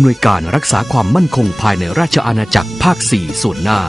ำนวยการรักษาความมั่นคงภายในราชอาณาจักรภาค 4 ส่วนหน้า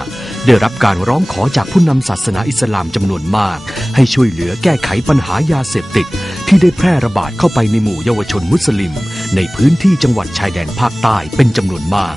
ได้รับการร้องขอจากผู้นำศาสนาอิสลามจำนวนมาก ให้ช่วยเหลือแก้ไขปัญหายาเสพติด ที่ได้แพร่ระบาดเข้าไปในหมู่เยาวชนมุสลิม ในพื้นที่จังหวัดชายแดนภาคใต้เป็นจำนวนมาก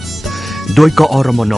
โดยกอรมน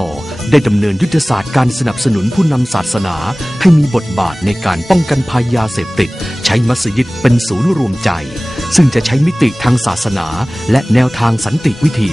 ได้ดำเนินยุทธศาสตร์การสนับสนุนผู้นำศาสนา ให้มีบทบาทในการป้องกันภัยยาเสพติด ใช้มัสยิดเป็นศูนย์รวมใจ ซึ่งจะใช้มิติทางศาสนา และแนวทางสันติวิธี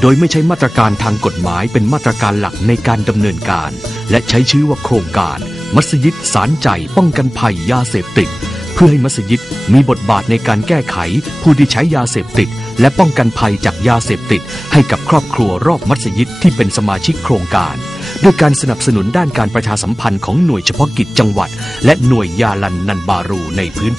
โดยไม่ใช้มาตรการทางกฎหมายเป็นมาตรการหลักในการดำเนินการ และใช้ชื่อว่าโครงการ มัสยิดสารใจป้องกันภัยยาเสพติด เพื่อให้มัสยิดมีบทบาทในการแก้ไข ผู้ที่ใช้ยาเสพติด และป้องกันภัยจากยาเสพติด ให้กับครอบครัวรอบมัสยิดที่เป็นสมาชิกโครงการด้วยการสนับสนุนด้านการประชาสัมพันธ์ของหน่วยเฉพาะกิจจังหวัด และหน่วยยาลันนันบารูในพื้น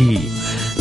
ที่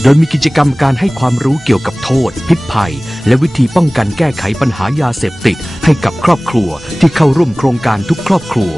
โดยมีกิจกรรมการให้ความรู้เกี่ยวกับโทษ พิษภัย และวิธีป้องกันแก้ไขปัญหายาเสพติด ให้กับครอบครัวที่เข้าร่วมโครงการทุกครอบครัว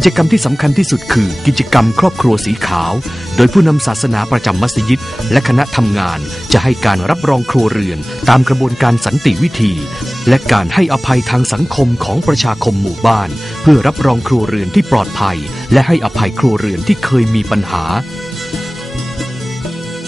กิจกรรมที่สำคัญที่สุดคือกิจกรรมครอบครัวสีขาว โดยผู้นำศาสนาประจำมัสยิด และคณะทำงาน จะให้การรับรองครัวเรือน ตามกระบวนการสันติวิธี และการให้อภัยทางสังคมของประชาคมหมู่บ้าน เพื่อรับรองครัวเรือนที่ปลอดภัย และให้อภัยครัวเรือนที่เคยมีปัญหา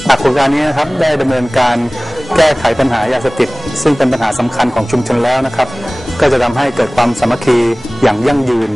จากโครงการนี้นะครับได้ดำเนินการแก้ไขปัญหายาเสพติดซึ่งเป็นปัญหาสำคัญของชุมชนแล้วนะครับ ก็จะทำให้เกิดความสามัคคีอย่างยั่งยืน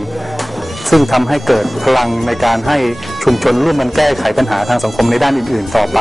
ซึ่งทำให้เกิดพลังในการให้ชุมชนร่วมกันแก้ไขปัญหาทางสังคมในด้านอื่น ๆ ต่อไป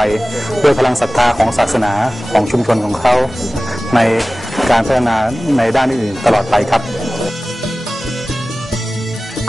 ด้วยพลังศรัทธาของศาสนาของชุมชนของเขาในการพัฒนาในด้านอื่นๆตลอดไปครับ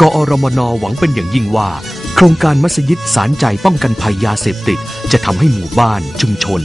กอรมนหวังเป็นอย่างยิ่งว่า โครงการมัสยิดสารใจป้องกันภัยยาเสพติด จะทำให้หมู่บ้านชุมชน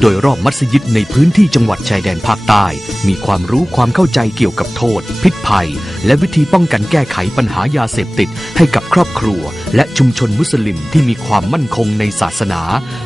โดยรอบมัสยิดในพื้นที่จังหวัดชายแดนภาคใต้ มีความรู้ความเข้าใจเกี่ยวกับโทษ พิษภัย และวิธีป้องกันแก้ไขปัญหายาเสพติด ให้กับครอบครัว และชุมชนมุสลิมที่มีความมั่นคงในศาสนา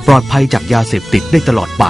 ปลอดภัยจากยาเสพติดได้ตลอดไป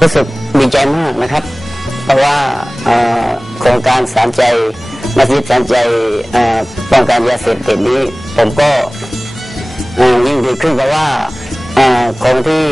รู้สึกดีใจมากนะครับ เพราะว่าโครงการสารใจมัสยิดสารใจป้องกันยาเสพติดนี้ ผมก็ยิ่งดีขึ้นเพราะว่า เอ่อคนที่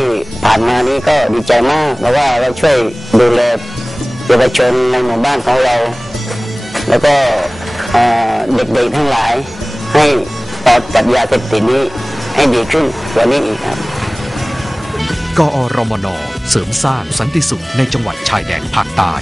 ผ่านมานี้ก็ดีใจมากเพราะว่าเราช่วยดูแลเยาวชนในหมู่บ้านของเรา แล้วก็เอ่อเด็กๆทั้งหลายให้ปลอดจากยาเสพติดนี้ให้ดีขึ้นกว่านี้อีกครับกอรมนเสริมสร้างสันติสุขในจังหวัดชายแดนภาคใต้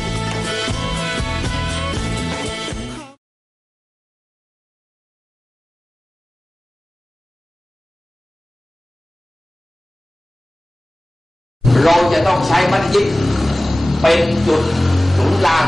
เราจะต้องใช้มัสยิดเป็นจุดศูนย์กลาง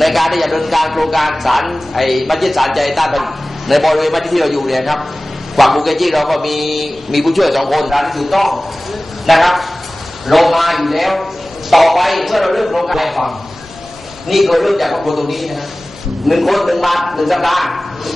ในการที่จะดำเนินการโครงการสารไอ้มัสยิดสารใจต้านในบริเวณมัสยิดที่เราอยู่เนี่ยครับฝั่งบุกเกจิเราก็มีมีผู้ช่วยสองคนการที่ถูกต้องนะครับเรามาอยู่แล้ว ต่อไปเมื่อเราเริ่มโครงการฟังนี่คือเริ่มจากครอบครัวตรงนี้นะหนึ่งคนหนึ่งบาทหนึ่งสัปดาห์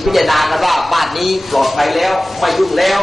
พิจารณากันว่าบ้านนี้ปลอดภัยแล้วไม่ยุ่งแล้ว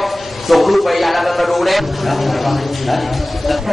ส่งลูกไปยาแล้วมาดูแล้ว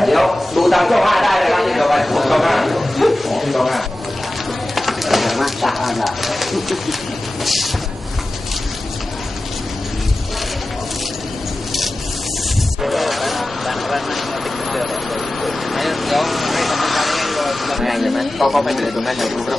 เดี๋ยวดูทางช่องห้าได้นะครับที่ต่อไปช่องห้าช่องห้า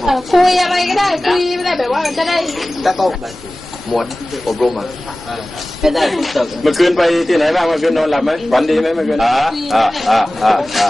เอ่อคุยอะไรก็ได้คุยไม่ได้แบบว่าจะได้ หมวดอบรมอะเมื่อคืนไปที่ไหนบ้างเมื่อคืนนอนหลับไหมฝันดีไหมเมื่อคืนอ่าอ่าอ่าอ่าอ่า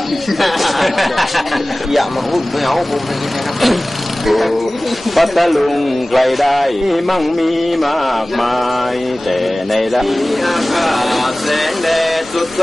อย่ามาพูดไม่เอาผมอย่างนี้นะครับพัทลุงใครได้มั่งมีมากมาย แต่ในด้านอากาศแสงแดดสดใส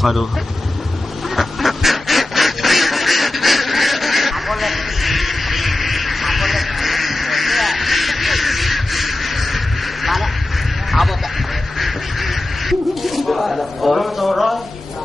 คอยดู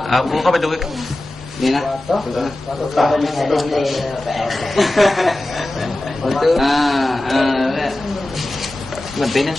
อ่ากูเข้าไปดู นี่นะอ่าอ่าเหมือนเป็นนะ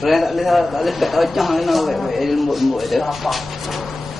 Rồi lấy thôi, lấy cái đó trong nó về về muội muội được.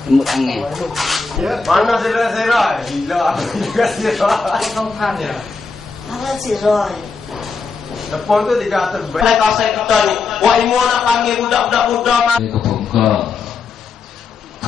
Muội ăn nghe. Bán nó sẽ ra sẽ rồi, gì đó, cái gì đó. Không tham nhỉ. Nó sẽ rồi. Nó bỏ cái gì cả tầm vậy. Này có sẽ có tên, vậy mua nó ăn nghe budak budak budak mà. Cái cũng có.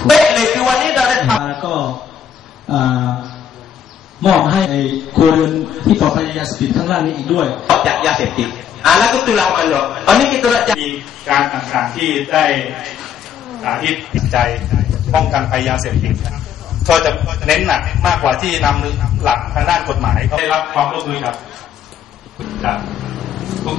Bé này cứ vậy đó đấy. Mà có มอบให้ในครัวเรือนที่ปลอดภัยยาเสพติดข้างล่างนี้อีกด้วยจากยาเสพติด อ่าแล้วก็ตุลามันเหรออันนี้kita nak มีการต่างๆที่ได้สาธิตใจป้องกันภัยยาเสพติดก็จะเน้นหนักมากกว่าที่นำหลักทางด้านกฎหมายเขาได้รับความร่วมมือกับจาก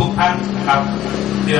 ทุกๆท่านนะครับที่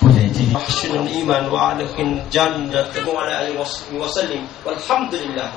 ผู้ใหญ่ที่ أحسن الإيمان وأدخل الجنة وعلى آله وصحبه وسلم والحمد لله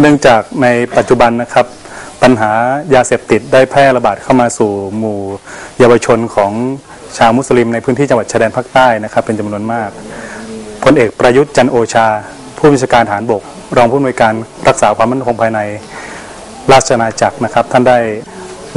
เนื่องจากในปัจจุบันนะครับปัญหายาเสพติดได้แพร่ระบาดเข้ามาสู่หมู่เยาวชนของชาวมุสลิมในพื้นที่จังหวัดชายแดนภาคใต้นะครับ เป็นจำนวนมากพลเอกประยุทธ์จันโอชา ผู้บัญชาการทหารบก รองผู้อำนวยการรักษาความมั่นคงภายในราชอาณาจักรนะครับ ท่านได้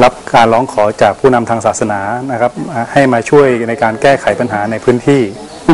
รับการร้องขอจากผู้นำทางศาสนานะครับให้มาช่วยในการแก้ไขปัญหาในพื้นที่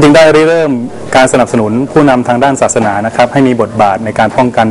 จึงได้ริเริ่มการสนับสนุนผู้นำทางด้านศาสนานะครับ ให้มีบทบาทในการป้องกัน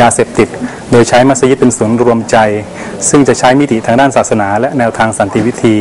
ยาเสพติด โดยใช้มัสยิดเป็นศูนย์รวมใจ ซึ่งจะใช้มิติทางด้านศาสนา และแนวทางสันติวิธี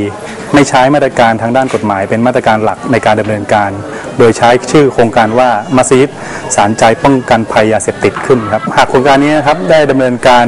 ไม่ใช้มาตรการทางด้านกฎหมาย เป็นมาตรการหลักในการดำเนินการ โดยใช้ชื่อโครงการว่ามัสยิดสารใจป้องกันภัยยาเสพติดขึ้นครับหากโครงการนี้นะครับได้ดำเนินการ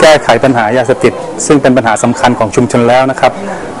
แก้ไขปัญหายาเสพติด ซึ่งเป็นปัญหาสำคัญของชุมชนแล้วนะครับ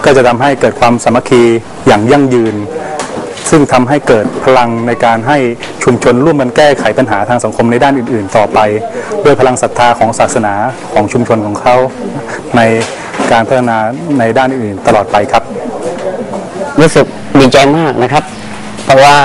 ก็จะทำให้เกิดความสามัคคีอย่างยั่งยืน ซึ่งทำให้เกิดพลังในการให้ชุมชนร่วมกันแก้ไขปัญหาทางสังคมในด้านอื่น ๆ ต่อไป ด้วยพลังศรัทธาของศาสนาของชุมชนของเขาในการพัฒนาในด้านอื่นๆตลอดไปครับ รู้สึกดีใจมากนะครับ เพราะว่า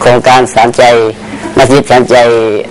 โครงการสารใจมัสยิดสารใจ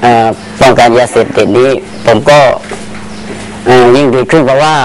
เอ่อป้องกันยาเสพติดนี้ ผมก็ยิ่งดีขึ้นเพราะว่า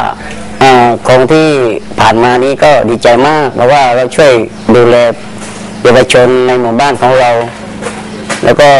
เอ่อโครงที่ผ่านมานี้ก็ดีใจมาก เพราะว่าเราช่วยดูแล เยาวชนในหมู่บ้านของเรา แล้วก็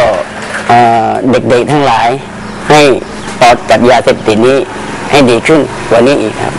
เด็กๆทั้งหลายให้ปลอดจากยาเสพติดนี้ให้ดีขึ้นกว่านี้อีกครับ